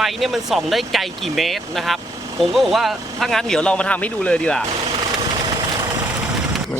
ไฟเนี่ยมันส่องได้ไกลกี่เมตรนะครับ ผมก็บอกว่าถ้างั้นเดี๋ยวเรามาทำให้ดูเลยดีกว่า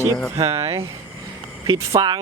ชิบหาย ผิดฟัง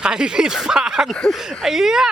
ใครผิดฟัง ไอ้เหี้ย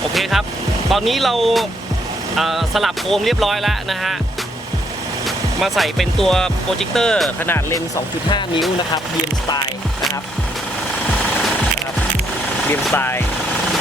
โอเคครับ ตอนนี้เราเอ่อสลับโคมเรียบร้อยแล้วนะฮะ มาใส่เป็นตัวโปรเจคเตอร์ขนาดเลนส์ 2.5 นิ้วนะครับเบียมสไตล์นะครับ นะครับริมสไตล์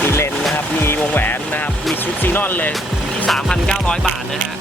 มีเลนนะครับ มีวงแหวนนะครับ มีชุดซีนอนเลยที่ 3,900 บาทนะฮะ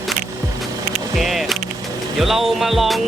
โอเค เดี๋ยวเรามาลอง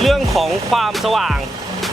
เรื่องของความสว่าง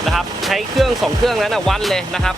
นะครับ ใช้เครื่อง 2 เครื่องนั้นนะวัดเลยนะครับ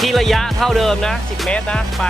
ที่ระยะเท่าเดิมนะ 10 เมตรนะ ไป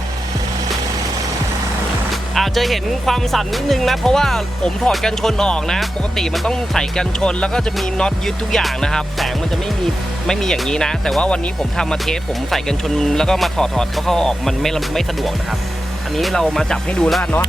อาจจะเห็นความสั่นนิดนึงนะ เพราะว่าผมถอดกันชนออกนะ ปกติมันต้องใส่กันชน แล้วก็จะมีน็อตยึดทุกอย่างนะครับแสงมันจะไม่มีไม่มีอย่างนี้นะ แต่ว่าวันนี้ผมทำมาเทสผมใส่กันชน แล้วก็มาถอดถอดเข้าเข้าออกมันไม่ไม่สะดวกนะครับ อันนี้เรามาจับให้ดูแล้วเนาะ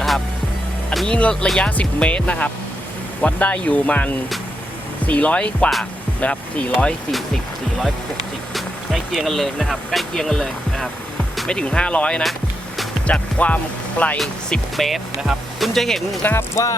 นะครับ อันนี้ระยะ 10 เมตรนะครับ วัดได้อยู่ประมัน400 กว่านะครับ 440 460 ใกล้เคียงกันเลยนะครับ ใกล้เคียงกันเลยนะครับ ไม่ถึง 500 นะ จากความไกล 10 เมตรนะครับ คุณจะเห็นนะครับว่า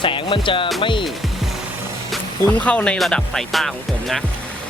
แสงมันจะไม่ฟุ้งเข้าในระดับสายตาของผมนะ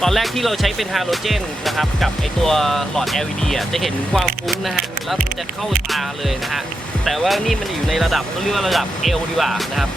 ตอนแรกที่เราใช้เป็นฮาโลเจนนะครับ กับไอตัวหลอด LED อะจะเห็นความฟุ้งนะฮะ แล้วมันจะเข้าตาเลยนะฮะ แต่ว่านี่มันอยู่ในระดับเขาเรียกว่าระดับเอวดีกว่านะครับ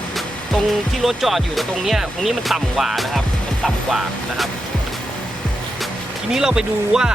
ตรงที่รถจอดอยู่กับตรงเนี้ยตรงนี้มันต่ำกว่านะครับ มันต่ำกว่านะครับ ทีนี้เราไปดูว่า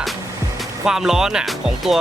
ความร้อนอะของตัว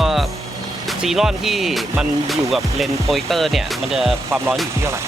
ซีนอนที่มันอยู่กับเลนส์โปรเจคเตอร์เนี่ย มันจะความร้อนอยู่ที่เท่าไหร่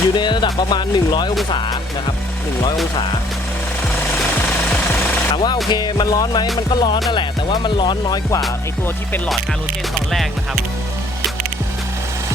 อยู่ในระดับประมาณ 100 องศานะครับ 100 องศา ถามว่าโอเคมันร้อนไหม มันก็ร้อนนั่นแหละ แต่ว่ามันร้อนน้อยกว่าไอตัวที่เป็นหลอดฮาโลเจนตอนแรกนะครับ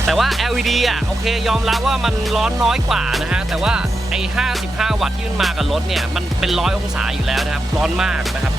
แต่ว่า LED อะโอเคยอมรับว่ามันร้อนน้อยกว่านะฮะ แต่ว่าไอ55 วัตต์ที่มันมากับรถเนี่ย มันเป็นร้อยองศาอยู่แล้วนะครับ ร้อนมากนะครับ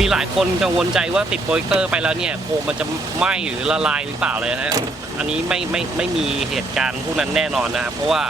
มีหลายคนกังวลใจว่าติดโปรเจคเตอร์ไปแล้วเนี่ยโคมมันจะไหม้หรือละลายหรือเปล่าเลยนะฮะอันนี้ไม่ไม่ไม่มีเหตุการณ์พวกนั้นแน่นอนนะครับเพราะว่า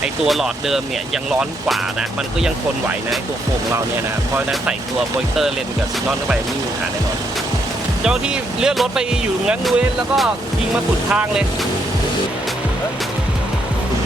ไอตัวหลอดเดิมเนี่ยยังร้อนกว่านะมันก็ยังทนไหวนะไอตัวโคมของเราเนี่ยนะครับเพราะนั้นใส่ตัวโปรเจคเตอร์เลนกับซีนอนเข้าไปไม่มีปัญหาแน่นอน เจ้าที่เลื่อนรถไปอยู่ตรงนั้นด้วยแล้วก็ยิงมาสุดทางเลย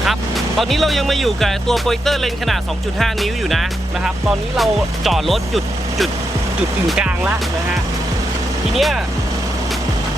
ครับตอนนี้เรายังมาอยู่กับตัวโปรเจคเตอร์เลนขนาด 2.5 นิ้วอยู่นะนะครับ ตอนนี้เราจอดรถจุดจุด จุดกึ่งกลางแล้วนะฮะทีเนี้ย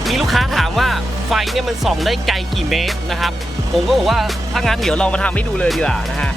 มีลูกค้าถามว่าไฟเนี่ยมันส่องได้ไกลกี่เมตรนะครับ ผมก็บอกว่าถ้างั้นเดี๋ยวลองมาทำให้ดูเลยดีกว่านะฮะ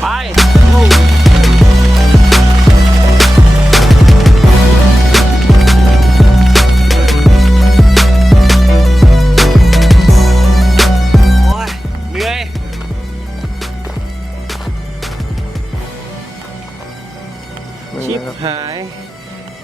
ไป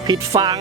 ผิดฟัง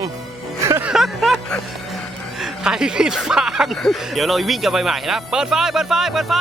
ใครผิดฟัง เดี๋ยวเราวิ่งกันไปใหม่นะ เปิดไฟ เปิดไฟ เปิดไฟ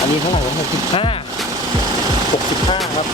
อันนี้เท่าไหร่วะหกสิบ65หกสิบห้าครับ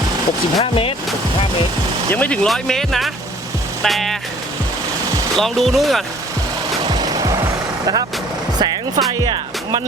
65เมตรห้าเมตร ยังไม่ถึง100เมตรนะ แต่ลองดูนู้นก่อนนะครับ แสงไฟอะ มัน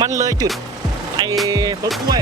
มันเลยจุด ไอ้รถถ้วย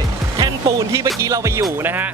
ปูนที่เมื่อกี้เราไปอยู่นะฮะ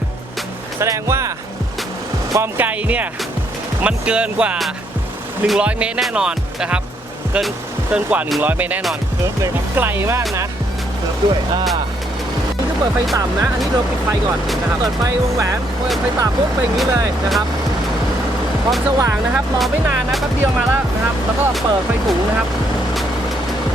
แสดงว่าความไกลเนี่ย มันเกินกว่า 100 เมตรแน่นอนนะครับ เกินเกินกว่า 100 เมตรแน่นอนเคิร์ฟเลยครับไกลมากนะเคิร์ฟด้วยอ่านี่จะเปิดไฟต่ำนะ อันนี้เราปิดไฟก่อนนะครับ เปิดไฟวงแหวน เปิดไฟต่ำปุ๊บเป็นอย่างนี้เลยนะครับ ความสว่างนะครับ รอไม่นานนะแป๊บเดียวมาแล้วนะครับ แล้วก็เปิดไฟสูงนะครับ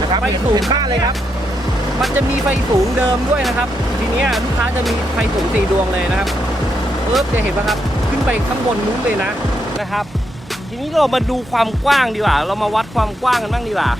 นะครับไฟเห็นสูงเห็นบ้านเลยครับ มันจะมีไฟสูงเดิมด้วยนะครับ ทีเนี้ยลูกค้าจะมีไฟสูงสี่ดวงเลยนะครับปึ๊บจะเห็นไหมครับ ขึ้นไปข้างบนนู้นเลยนะนะครับ ทีนี้เรามาดูความกว้างดีกว่า เรามาวัดความกว้างกันบ้างดีกว่า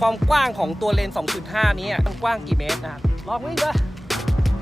ความกว้างของตัวเลนส์2.5 นี้มันกว้างกี่เมตรนะครับลองวิ่งเลย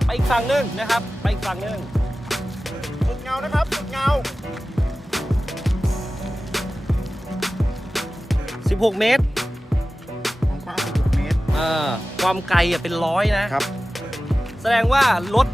ไปอีกฝั่งหนึงนะครับ ไปอีกฝั่งหนึงสุดเงานะครับสุดเงา 16 เมตร ความไกลอะเป็นร้อยนะครับ แสดงว่ารถ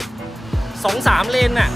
สองสามเลนน่ะ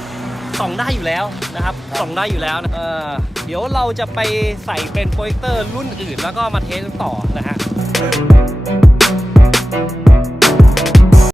ส่องได้อยู่แล้วนะครับส่องได้อยู่แล้วนะเออเดี๋ยวเราจะไปใส่เป็นโปรเจคเตอร์รุ่นอื่นแล้วก็มาเทสกันต่อนะฮะค